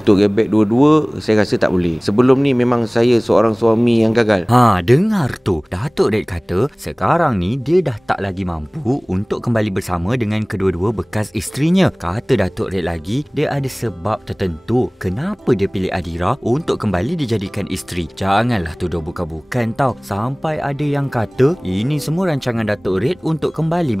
untuk gebek dua-dua saya rasa tak boleh. Sebelum ni memang saya seorang suami yang gagal. Ha, dengar tu. Datuk Red kata, sekarang ni dia dah tak lagi mampu untuk kembali bersama dengan kedua-dua bekas isterinya. Kata Datuk Red lagi, dia ada sebab tertentu kenapa dia pilih Adira untuk kembali dijadikan isteri. Janganlah tuduh bukan-bukan tau. Sampai ada yang kata, ini semua rancangan Datuk Red untuk kembali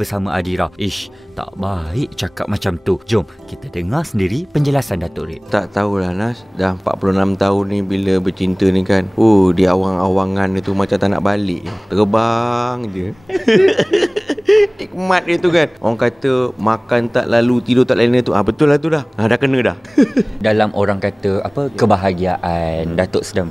bersama Adira. Ish, tak baik cakap macam tu. Jom, kita dengar sendiri penjelasan Datuk Red. Tak tahulah Nas, dah 46 tahun ni bila bercinta ni kan. Oh, di awang-awangan dia tu macam tak nak balik. Terbang je. Nikmat dia tu kan. Orang kata Makan tak lalu Tidur tak lain tu. Ah, Betul lah tu dah. Ah, Dah kena dah. Dalam orang kata apa kebahagiaan. Datuk sedang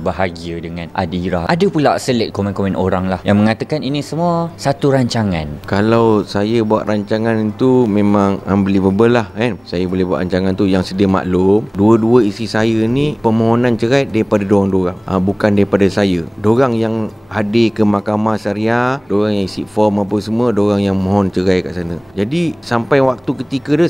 bahagia dengan Adira. Ada pula selit komen-komen orang lah yang mengatakan ini semua satu rancangan. Kalau saya buat rancangan itu Memang unbelievable lah kan? Saya boleh buat rancangan tu Yang sedia maklum. Dua-dua isi saya ni Permohonan cerai Daripada dorang-dorang ah, Bukan daripada saya. Dorang yang hadir ke mahkamah syariah Dorang yang isi form apa semua Dorang yang mohon cerai kat sana. Jadi sampai waktu ketika dia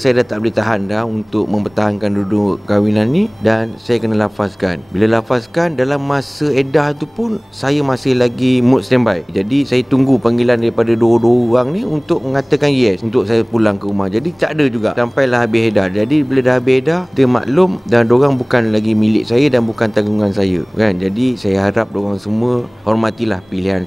Saya dah tak boleh tahan dah Untuk mempertahankan dua-dua kahwinan ni Dan saya kena lafazkan. Bila lafazkan Dalam masa edah tu pun Saya masih lagi mood standby. Jadi saya tunggu panggilan daripada dua-dua orang ni Untuk mengatakan yes Untuk saya pulang ke rumah. Jadi tak ada juga. Sampailah habis edah. Jadi bila dah habis edah Dia maklum Dan dorang bukan lagi milik saya Dan bukan tanggungan saya Kan? Jadi saya harap dorang semua Hormatilah pilihan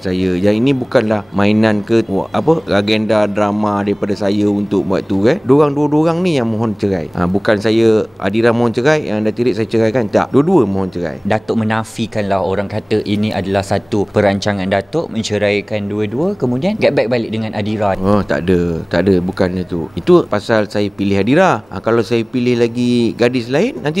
saya. Yang ini bukanlah mainan ke wah, Apa Agenda drama daripada saya Untuk buat tu kan Dorang dua-dua orang ni yang mohon cerai. Ha, Bukan saya Adira mohon cerai Yang dah tirik saya ceraikan. Tak Dua-dua mohon cerai. Datuk menafikanlah orang kata ini adalah satu perancangan Datuk menceraikan dua-dua kemudian get back balik dengan Adira. Oh tak ada Tak ada Bukannya tu. Itu pasal saya pilih Adira. Ha, Kalau saya pilih lagi gadis lain Nanti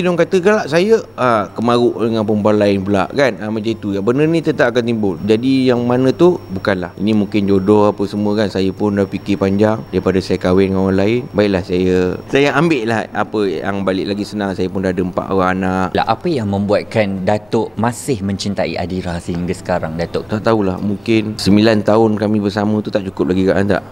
diorang kata galak saya ha, Kemaruk dengan perempuan lain pula kan? Ha, Macam itu. Benda ni tetap akan timbul. Jadi yang mana tu Bukanlah. Ini mungkin jodoh apa semua kan? Saya pun dah fikir panjang Daripada saya kahwin dengan orang lain Baiklah saya Saya ambil lah Apa yang balik lagi senang. Saya pun dah ada empat orang anak. Lah apa yang membuatkan Datuk masih mencintai Adira sehingga sekarang Datuk? Tak tahulah Mungkin 9 tahun kami bersama tu Tak cukup lagi kan tak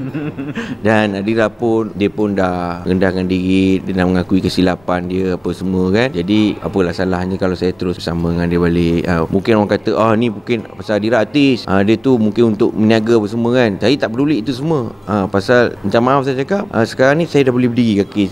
Dan Adira pun Dia pun dah Rendahkan diri Dia dah mengakui kesilapan dia Apa semua kan. Jadi Apalah salahnya Kalau saya terus bersama dengan dia balik. Ha, Mungkin orang kata Ah ni mungkin Pasal Adira artis. Ha, Dia tu mungkin untuk Meniaga apa semua kan. Saya tak peduli itu semua. Ha, Pasal Macam maaf saya cakap ha, Sekarang ni saya dah boleh berdiri Kaki,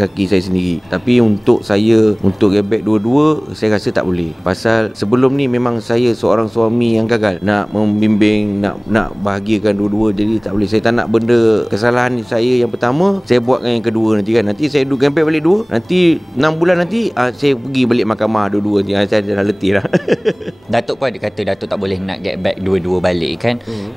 kaki saya sendiri. Tapi untuk saya Untuk gebek dua-dua Saya rasa tak boleh. Pasal sebelum ni Memang saya seorang suami yang gagal. Nak membimbing Nak nak bahagiakan dua-dua Jadi tak boleh. Saya tak nak benda Kesalahan saya yang pertama Saya buatkan yang kedua nanti kan. Nanti saya duduk gebek balik dua Nanti 6 bulan nanti uh, Saya pergi balik mahkamah dua-dua nanti. Saya dah letih lah Datuk pun ada kata Datuk tak boleh nak get back dua-dua balik kan. Hmm.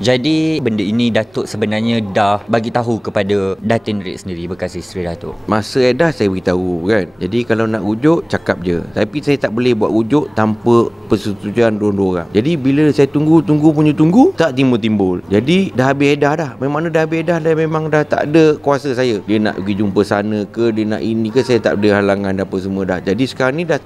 Jadi benda ini Datuk sebenarnya dah bagi tahu kepada Datin Red sendiri bekas isteri Datuk. Masa edah saya beritahu kan. Jadi kalau nak rujuk cakap je. Tapi saya tak boleh buat rujuk tanpa persetujuan dua-dua orang. Jadi bila saya tunggu tunggu punya tunggu tak timbul-timbul. Jadi dah habis edah dah. Memang dah habis edah dah memang dah tak ada kuasa saya. Dia nak pergi jumpa sana ke dia nak ini ke saya tak ada halangan apa semua dah. Jadi sekarang ni dah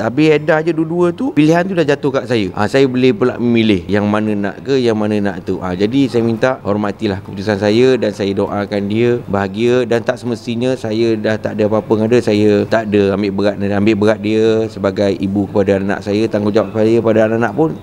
habis edah je dua-dua tu pilihan tu dah jatuh kat saya. Ha, saya boleh pula memilih yang mana nak ke yang mana nak tu. Ha, jadi saya minta hormatilah keputusan saya dan saya doakan dia bahagia dan tak semestinya saya dah tak ada apa-apa dengan dia. Saya tak ada ambil berat ambil berat dia sebagai ibu kepada anak saya tanggungjawab dia pada anak-anak pun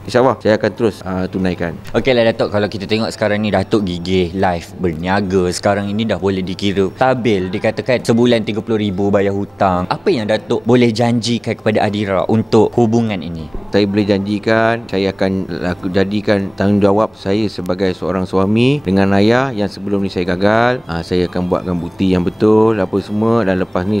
InsyaAllah saya akan terus uh, tunaikan. Okeylah Datuk. Kalau kita tengok sekarang ni Datuk gigih live Berniaga. Sekarang ini dah boleh dikira Stabil. Dikatakan sebulan RM30,000 bayar hutang. Apa yang Datuk boleh janjikan kepada Adira Untuk hubungan ini Saya boleh janjikan Saya akan jadikan tanggungjawab Saya sebagai seorang suami Dengan ayah Yang sebelum ni saya gagal. Uh, Saya akan buatkan bukti yang betul Apa semua. Dan lepas ni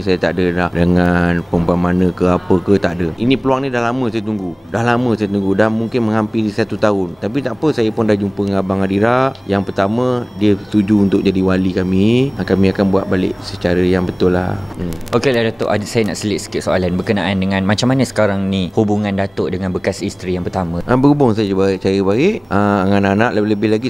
saya tak ada dah Dengan perempuan mana ke apa ke Tak ada. Ini peluang ni dah lama saya tunggu. Dah lama saya tunggu. Dah mungkin menghampiri satu tahun. Tapi tak apa Saya pun dah jumpa dengan Abang Adira. Yang pertama Dia setuju untuk jadi wali kami. Ah, Kami akan buat balik Secara yang betul lah. Hmm. Okey lah Datuk. Saya nak selit sikit soalan Berkenaan dengan Macam mana sekarang ni Hubungan Datuk Dengan bekas isteri yang pertama. Ha, Berhubung saja baik Cara baik ha, Dengan anak Lebih-lebih lagi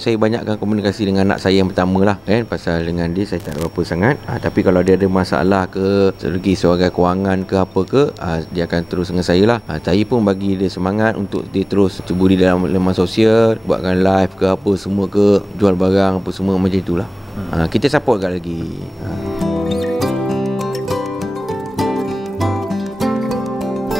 Saya banyakkan komunikasi Dengan anak saya yang pertama lah kan? Pasal dengan dia Saya tak ada apa sangat. Ha, Tapi kalau dia ada masalah ke Segi sebagai kewangan ke apa ke ha, Dia akan terus dengan saya lah. Ha, Saya pun bagi dia semangat Untuk dia terus ceburi dalam laman sosial buatkan live ke apa semua ke jual barang apa semua macam itulah. Ha, kita support kat lagi. Ha.